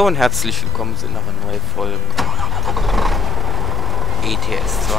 So und herzlich willkommen zu einer neuen Folge ETS 2.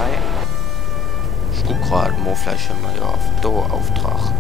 Ich guck gerade mal, vielleicht haben wir ja auf den Auftrag.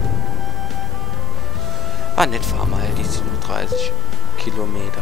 Ah, nicht fahren wir halt die 37 Kilometer.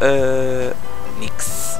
Äh, nix.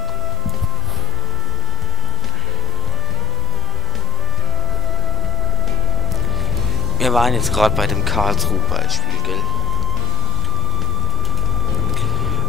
Wir waren jetzt gerade bei dem Karlsruhe-Beispiel, gell?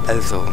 Also,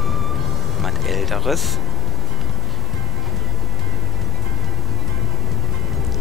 mein älteres.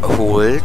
Holt,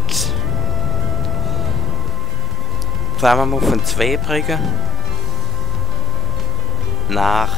sagen wir mal, von Zweibrücke nach.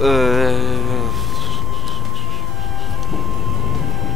Äh,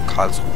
Karlsruhe.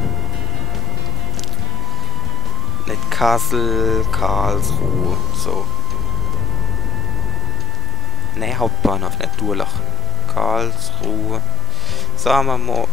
Nicht Kassel, Karlsruhe, so. Ne, Hauptbahnhof, nicht Durlach. Karlsruhe. Sagen wir mal.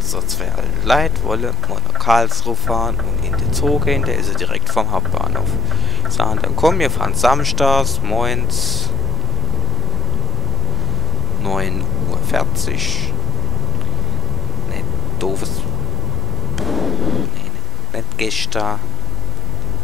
So, zwei alte Leute wollen mal nach Karlsruhe fahren und in den Zoo gehen. Der ist ja direkt vom Hauptbahnhof. Sagen dann, komm, wir fahren samstags, moins 9.40 Uhr. Nicht doofes. Nee, nicht, gestern.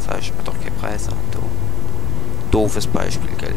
Sag ich keinen Preis an, du. Doofes Beispiel, gell?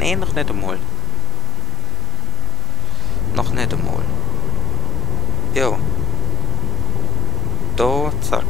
Nee, noch nicht einmal. Noch nicht einmal. Jo. Da, zack.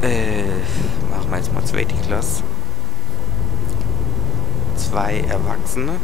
Äh, machen wir jetzt mal zweite Klasse. Zwei Erwachsene.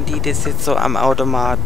Und die das jetzt so am Automat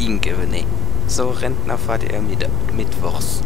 ingewinne. So Rentnerfahrt er mit mittwochs.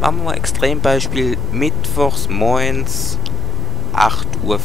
Machen wir mal Extrembeispiel mittwochs moins 8.40 Uhr.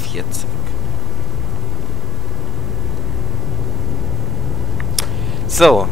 So.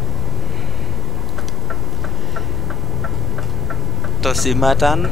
Da sind wir dann.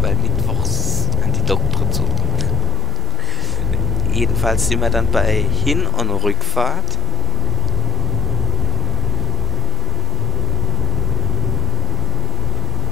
Weil mittwochs an die Doktor. Jedenfalls sind wir dann bei Hin- und Rückfahrt.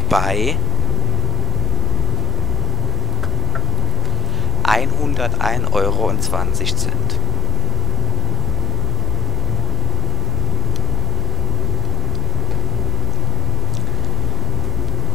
Bei 101,20 Euro.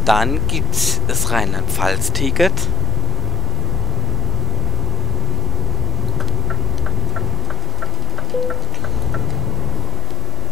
Dann gibt es das Rheinland-Pfalz-Ticket.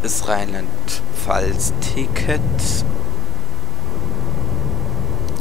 Das Rheinland-Pfalz-Ticket.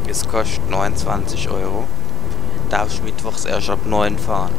Es kostet 29 Euro. Darf ich mittwochs erst ab 9 fahren.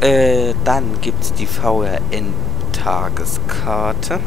Äh, dann gibt es die VRN-Tageskarte.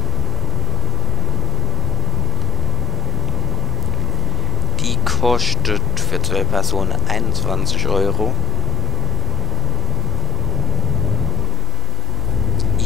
Die kostet für zwei Personen 21 Euro.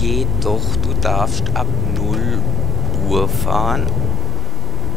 Jedoch du darfst ab 0 Uhr fahren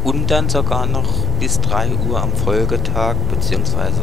und dann sogar noch bis 3 Uhr am Folgetag, beziehungsweise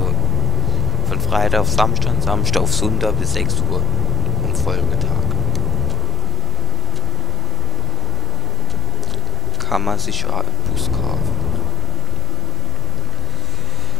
von Freitag auf Samstag, Samstag auf Sonntag bis 6 Uhr am Folgetag. Kann man sich einen Bus kaufen.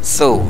So.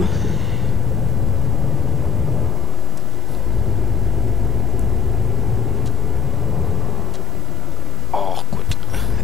Ach gut.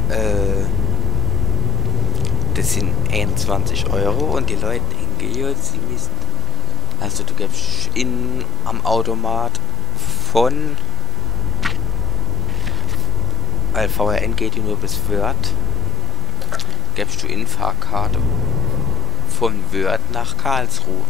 Äh, das sind 21 Euro und die Leute denken, ja, sie müssen. Also du gibst in am Automat von weil VRN geht ja nur bis Wörth gibst du in Fahrkarte von Wörth nach Karlsruhe.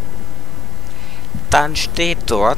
Dann steht dort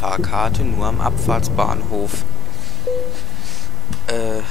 Fahrkarte nur am Abfahrtsbahnhof äh,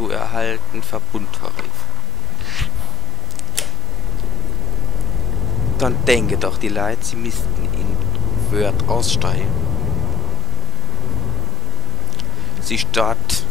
zu erhalten Verbundtarif. Dann denke doch die Leute, sie müssten in Wörth aussteigen. sich dort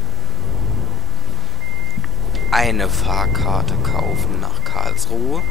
eine Fahrkarte kaufen nach Karlsruhe.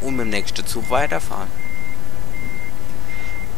Und dem nächsten Zug weiterfahren.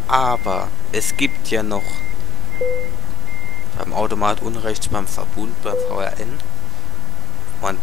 Aber es gibt ja noch beim Automat unrechts beim Verbund, beim VRN. Und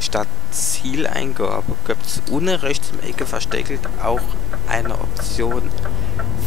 statt Zieleingabe gibt es unten rechts im Ecke versteckt auch eine Option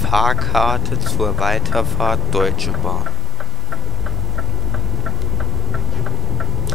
Fahrkarte zur Weiterfahrt Deutsche Bahn.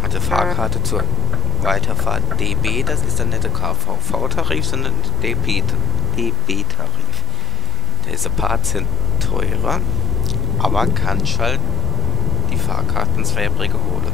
Also Fahrkarte zur Weiterfahrt DB, das ist dann nicht der KVV-Tarif, sondern der DB-Tarif. Der ist ein paar Cent teurer, aber kannst halt die Fahrkarten zwei Brücke holen.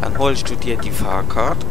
Dann holst du dir die Fahrkarte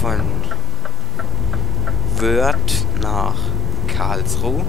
von Wörth nach Karlsruhe.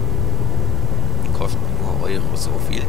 Kostet nur Euro so viel.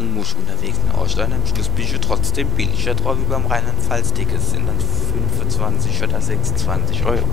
Und musst unterwegs einen Ausstein. Am Schluss bist du trotzdem billiger drauf wie beim Rheinland-Pfalz-Ticket. sind dann 25 oder 26 Euro.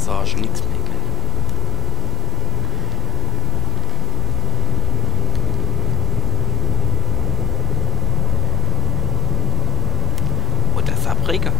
Passage, nichts mehr. Und das ist Abrega.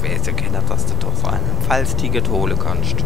Wer ist der dass du doch so ein Pfalz-Ticket holen kannst.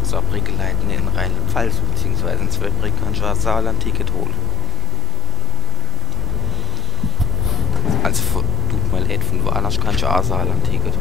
Das Abrega-Leiten in Rheinland-Pfalz bzw. ins Abrega kannst du das Saarland-Ticket holen. als L8 von woanders kann ich auch sagen, Ticket.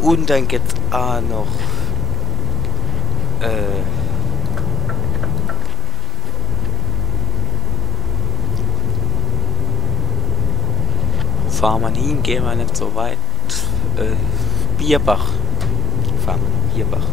Und dann gibt's auch noch äh, fahren wir hin, gehen wir nicht so weit. Äh, Bierbach. Fahren wir Bierbach.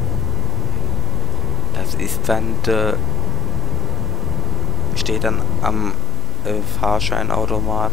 Das ist dann, der. steht dann am äh, Fahrscheinautomat.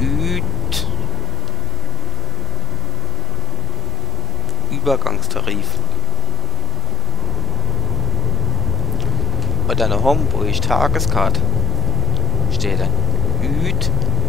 Üt Übergangstarif. Und eine Homburg Tageskarte steht dann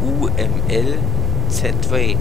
UML ZW.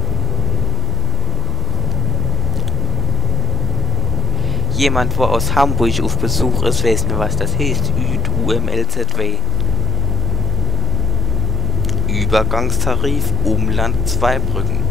Jemand, wo aus Hamburg auf Besuch ist, weiß mir, was das heißt. Üd UML ZW. Übergangstarif Umland Zweibrücken.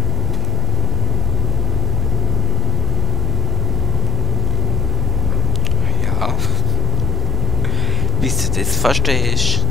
Bis du das verstehst.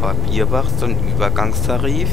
Aber Bierbach so ein Übergangstarif.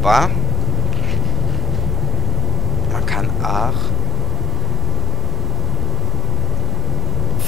Aber man kann auch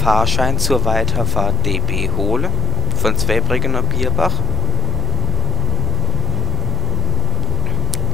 Fahrschein zur Weiterfahrt DB holen von Zweibrücken nach Bierbach.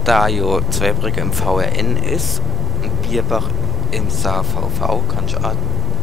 da jo Zweibrück im VRN ist und Bierbach im SAVV, kann ich auch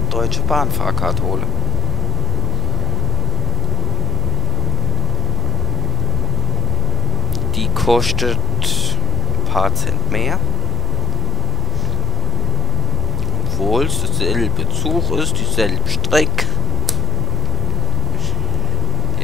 Deutsche Bahnfahrkarte holen. Die kostet ein paar Cent mehr. Obwohl es derselbe Zug ist, dieselbe Strecke.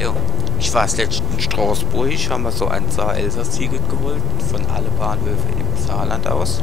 Jo. Ich war letztens in Straßburg, haben wir so ein Saar-Elsass-Ticket geholt, von alle Bahnhöfe im Saarland aus.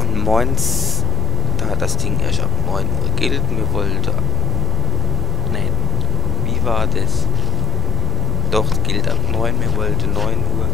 Und moins, da das Ding erst ab 9 Uhr gilt, mir wollte... Nein, wie war das? Doch, gilt ab 9, mir wollte 9 Uhr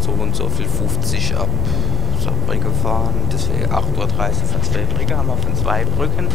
so und so viel 50 ab Saarbrücke fahren. Deswegen 8.30 Uhr von Zweibrücke haben wir von zwei Brücken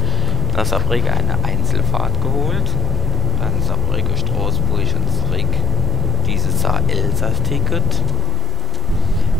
nach Saarbrücke eine Einzelfahrt geholt. Dann Saarbrücke, Straßburg und zurück. Dieses Saar-Elsass-Ticket.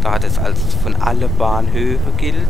Da das als von alle Bahnhöfe gilt,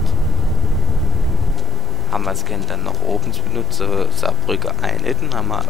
haben wir es dann noch oben benutzt, Saarbrücke Einöden, haben wir eine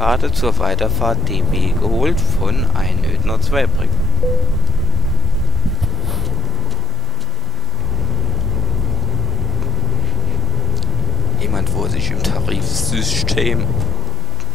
Fahrkarte zur Weiterfahrt DB geholt von Einöden und Zweibrücken. jemand, wo sich im Tarifsystem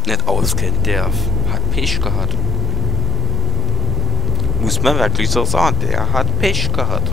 nicht auskennt, der hat Pech gehabt. Muss man wirklich so sagen, der hat Pech gehabt.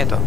Freitag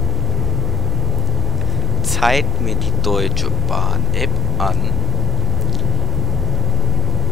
zeigt mir die Deutsche Bahn App an,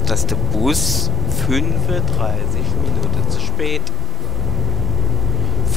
dass der Bus 35 Minuten zu spät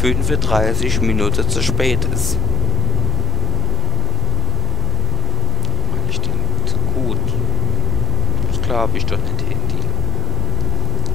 35 Minuten zu spät ist. Ich denke, gut. Das glaube ich doch nicht, Handy.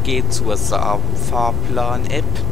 Geht zur Fahrplan-App.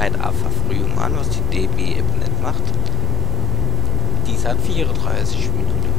Zeitverfrühung an, was die DB-App nicht macht. Dies hat 34 Minuten.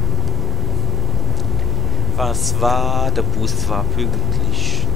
Was war? Der Bus war pünktlich.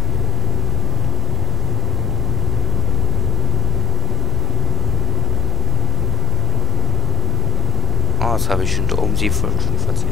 Ah, das habe ich da um sie schon erzählt.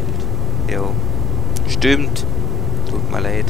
Jo. Stimmt. Tut mir leid.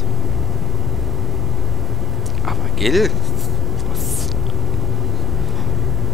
Aber Gil?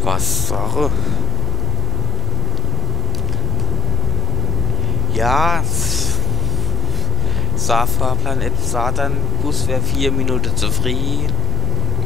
Was? Sache? Ja, Fahrplan App Satan Bus wäre vier Minuten zu früh.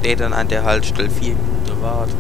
Der dann an der Haltestelle vier Minuten wartet.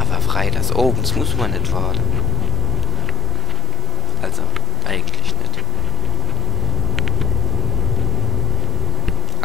Aber freitags oben muss man nicht warten. Also, eigentlich nicht.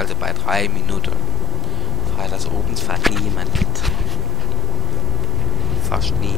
Also bei drei Minuten. Freitags oben fährt niemand mit. Fast nie.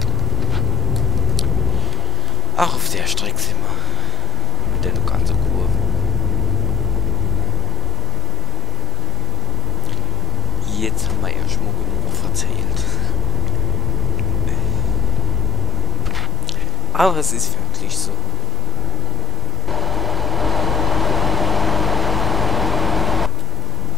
Ach, auf der Strecke sind wir. Mit der ganzen Kurve. Jetzt haben wir ja schon mal genug erzählt. Aber es ist wirklich so.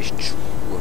Rechten Spur.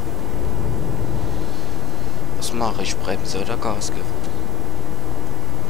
Was mache ich? Bremse oder Gas geben?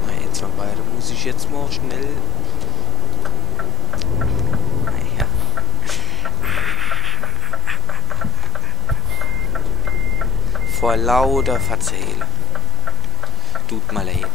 Na, jetzt mal beide. Muss ich jetzt mal schnell... Vor lauter Verzählen. Tut mir leid.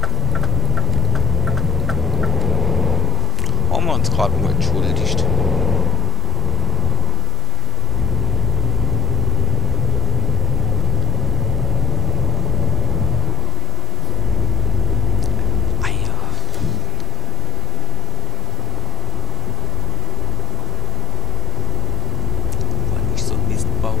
Baum.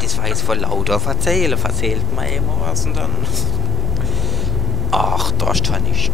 Das war jetzt voll lauter verzählen. Verzählt man immer was und dann... Ach, da ist ja nicht.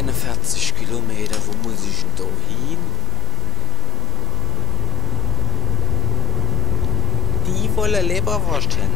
41 Kilometer, wo muss ich denn da hin? Die wollen Leberwurst hin.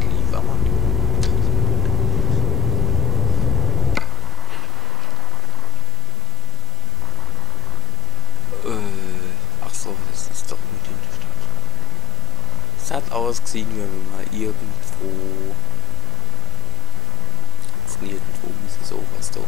Lieber Mann. Äh, ach so, ist doch mit den Stadt. Es hat ausgesehen, wenn wir mal irgendwo Jetzt nirgendwo muss sowas da.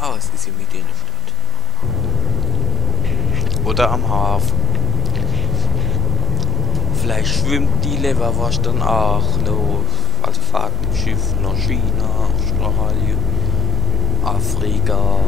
Ah, es ist ja mitten in der Stadt. Oder am Hafen. Vielleicht schwimmt die Leverwurst dann auch noch. Also fahrt mit Schiff nach China, Australien, Afrika.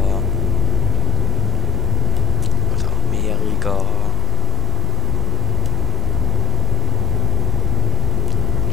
Oder Amerika.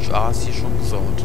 Ist Asien schon gesagt?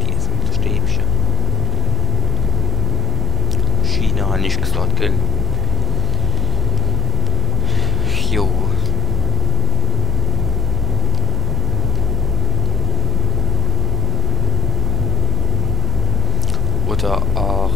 Die essen mit Stäbchen. Habe ich gesagt, gell? Jo. Oder auch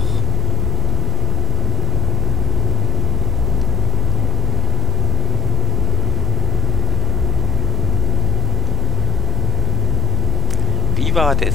Wie war das?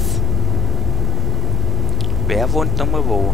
Wer wohnt nochmal wo?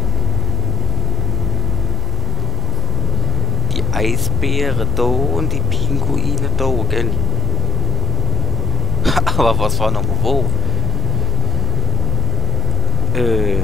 Die Eisbären da und die Pinguine da, gell? Aber was war nochmal wo? Äh...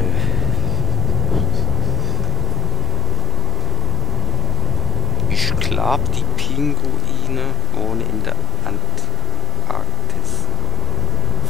Ich glaube, die Pinguine wohnen in der Antarktis.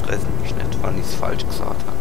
Fressen mich nicht, wann ich es falsch gesagt habe.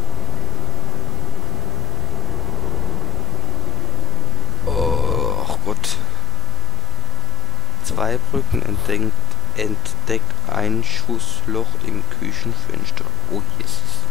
Oh Gott. Zwei Brücken entdeckt, entdeckt ein Schussloch im Küchenfenster. Oh Jesus.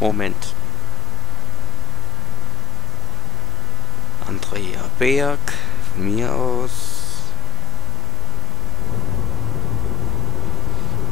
Moment. Andrea Berg, von mir aus.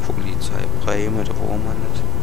Polizei Bremen, da wollen wir nicht.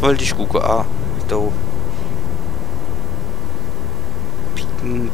Wollte ich gucken? Ah, da. Pinguin.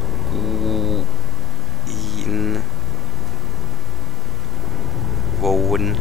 Wohn.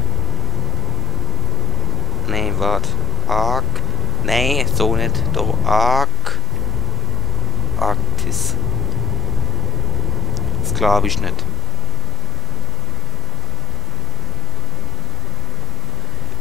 Nee, wart. Ark. Nee, so nicht. Da. Ark. Arktis. Das glaube ich nicht.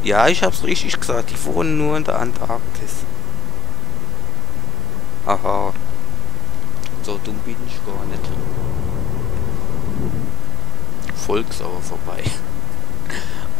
Ja, ich hab's richtig gesagt. Die wohnen nur in der Antarktis. Aha. So dumm bin ich gar nicht. Volksauer vorbei.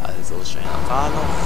Also, schöner Tag noch.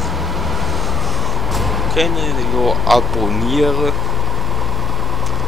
Kenne, jo, abonniere.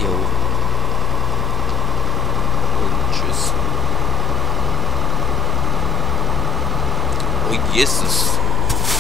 Jo. Und tschüss. Oh Jesus.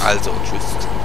Also, tschüss.